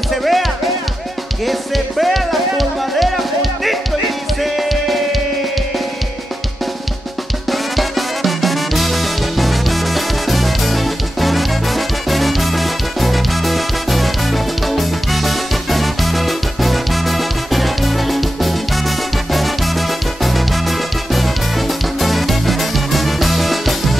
que se vea, que se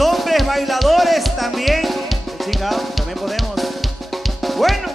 hombres bailadores también. Chicas, también podemos. Bueno,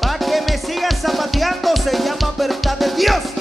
para que me sigas zapateando se llama verdad de Dios.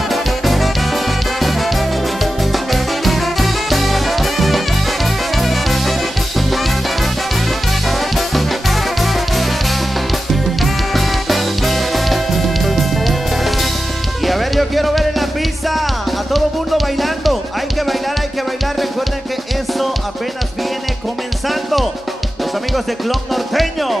de Club Norteño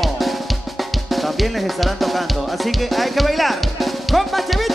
también les estarán tocando. Así que hay que bailar. ¡Con Pachevita!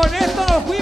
con esto nos fuimos.